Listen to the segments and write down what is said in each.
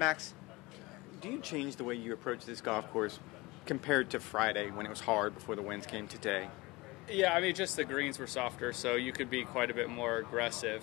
Max, do you change the way you approach this golf course compared to Friday when it was hard before the winds came today? Yeah, I mean, just the greens were softer, so you could be quite a bit more aggressive.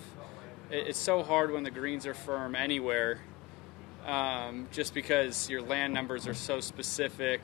It's so hard when the greens are firm anywhere, um, just because your land numbers are so specific.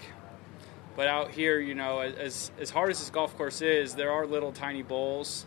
But out here, you know, as as hard as this golf course is, there are little tiny bowls,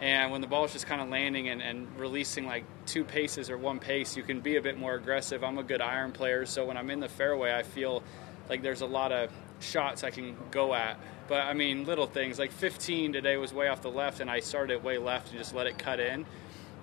and when the ball is just kind of landing and, and releasing like two paces or one pace, you can be a bit more aggressive. I'm a good iron player, so when I'm in the fairway, I feel like there's a lot of shots I can go at. But I mean, little things like 15 today was way off the left, and I started way left and just let it cut in.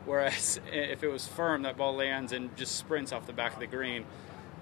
Whereas if it was firm, that ball lands and just sprints off the back of the green.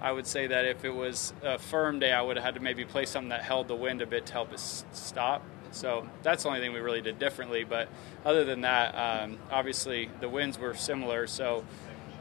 I would say that if it was a firm day, I would have had to maybe play something that held the wind a bit to help it stop. So that's the only thing we really did differently. But other than that, um, obviously the winds were similar. So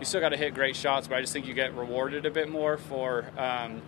you still got to hit great shots, but I just think you get rewarded a bit more for, um,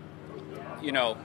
you know,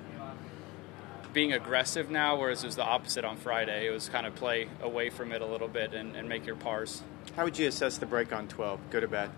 being aggressive now, whereas it was the opposite on Friday. It was kind of play away from it a little bit and, and make your pars. How would you assess the break on 12? Good or bad?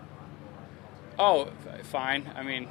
Oh, fine. I mean,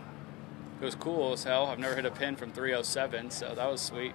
it was cool as hell. I've never hit a pin from 307, so that was sweet.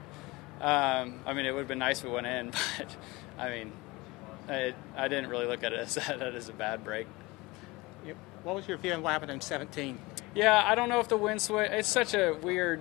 Um, I mean, it would have been nice if it went in, but I mean, I, I didn't really look at it as that a bad break. What was your feeling what happened in 17? Yeah, I don't know if the wind switch. It's such a weird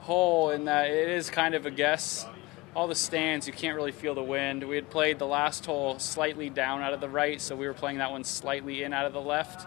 hole in that it is kind of a guess. All the stands, you can't really feel the wind. We had played the last hole slightly down out of the right, so we were playing that one slightly in out of the left.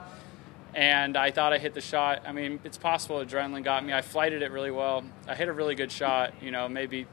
And I thought I hit the shot. I mean, it's possible adrenaline got me. I flighted it really well. I hit a really good shot, you know, maybe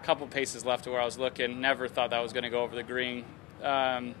a couple paces left to where I was looking. Never thought that was going to go over the green. Um,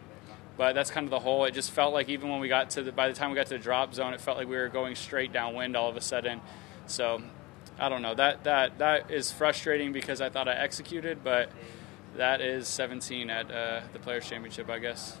but that's kind of the hole. It just felt like even when we got to the, by the time we got to the drop zone, it felt like we were going straight downwind all of a sudden. So I don't know. That that that is frustrating because I thought I executed, but that is 17 at uh, the Players Championship, I guess.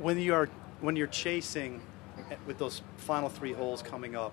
When you are when you're chasing with those final three holes coming up,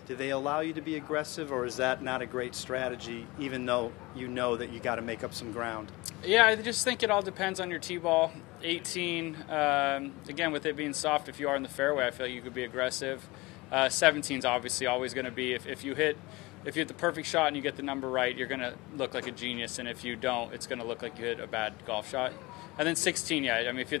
do they allow you to be aggressive, or is that not a great strategy? Even though you know that you got to make up some ground. Yeah, I just think it all depends on your tee ball. 18, um, again, with it being soft, if you are in the fairway, I feel like you could be aggressive. Uh, 17 is obviously always going to be if, if you hit if you hit the perfect shot and you get the number right, you're going to look like a genius. And if you don't, it's going to look like you hit a bad golf shot. And then 16, yeah, I mean, if you hit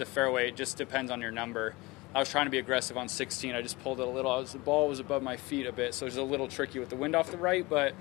the fairway, it just depends on your number. I was trying to be aggressive on 16. I just pulled it a little. Was, the ball was above my feet a bit, so it was a little tricky with the wind off the right. But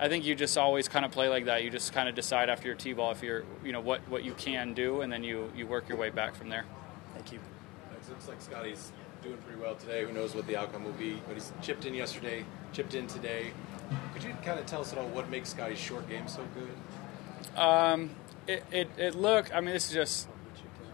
I think you just always kind of play like that. You just kind of decide after your tee ball if you're, you know, what, what you can do, and then you, you work your way back from there. Thank you. It looks like Scottie's doing pretty well today. Who knows what the outcome will be? But he's chipped in yesterday, chipped in today. Could you kind of tell us at all what makes Scottie's short game so good? Um, it, it, it look. I mean, this is just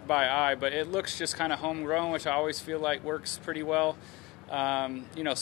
by eye, but it looks just kind of homegrown, which I always feel like works pretty well. Um, you know,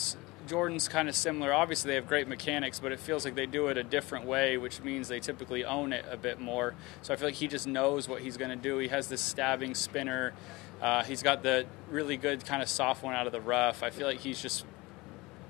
Jordan's kind of similar. Obviously, they have great mechanics, but it feels like they do it a different way, which means they typically own it a bit more. So I feel like he just knows what he's going to do. He has this stabbing spinner. Uh, he's got the really good kind of soft one out of the rough. I feel like he's just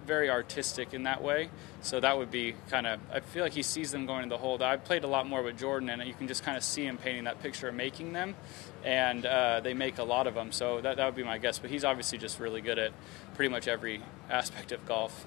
very artistic in that way. So that would be kind of. I feel like he sees them going to the hole. I played a lot more with Jordan, and you can just kind of see him painting that picture of making them, and uh, they make a lot of them. So that that would be my guess. But he's obviously just really good at pretty much every aspect of golf.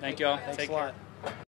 Thank you all. Thanks Take a care. lot.